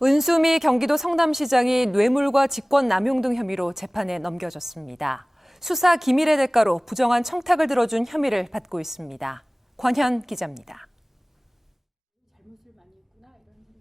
은수미 경기도 성남시장이 뇌물과 직권 남용 등 혐의로 재판에 넘겨졌습니다. 수사 기밀의 대가로 부정한 청탁을 들어준 혐의를 받고 있습니다. 권현 기자입니다.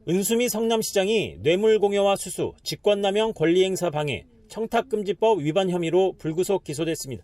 은수미 성남시장이 뇌물공여와 수수, 직권남용 권리행사 방해, 청탁금지법 위반 혐의로 불구속 기소됐습니다.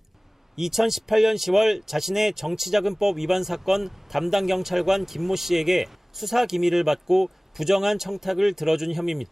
2018년 10월 자신의 정치자금법 위반 사건 담당 경찰관 김모 씨에게 수사 기밀을 받고 부정한 청탁을 들어준 혐의입니다.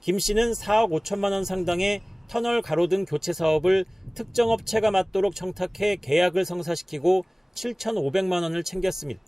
김 씨는 4억 5천만 원 상당의 터널 가로등 교체 사업을 특정 업체가 맡도록 청탁해 계약을 성사시키고 7,500만 원을 챙겼습니다.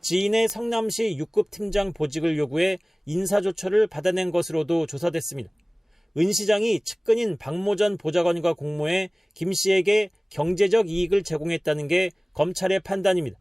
지인의 성남시 6급 팀장 보직을 요구해 인사조처를 받아낸 것으로도 조사됐습니다. 은 시장이 측근인 박모 전 보좌관과 공모해 김 씨에게 경제적 이익을 제공했다는 게 검찰의 판단입니다.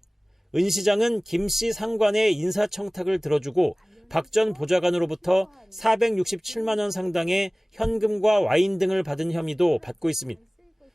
은 시장은 김 씨 상관의 인사청탁을 들어주고 박 전 보좌관으로부터 467만 원 상당의 현금과 와인 등을 받은 혐의도 받고 있습니다.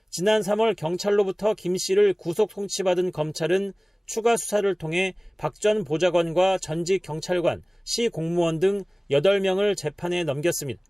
지난 3월 경찰로부터 김 씨를 구속 송치받은 검찰은 추가 수사를 통해 박 전 보좌관과 전직 경찰관, 시 공무원 등 8명을 재판에 넘겼습니다.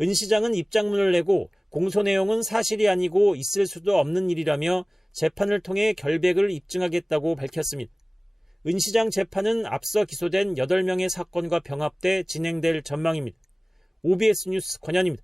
은 시장은 입장문을 내고 공소 내용은 사실이 아니고 있을 수도 없는 일이라며 재판을 통해 결백을 입증하겠다고 밝혔습니다. 은 시장 재판은 앞서 기소된 8명의 사건과 병합돼 진행될 전망입니다. OBS 뉴스 권현입니다.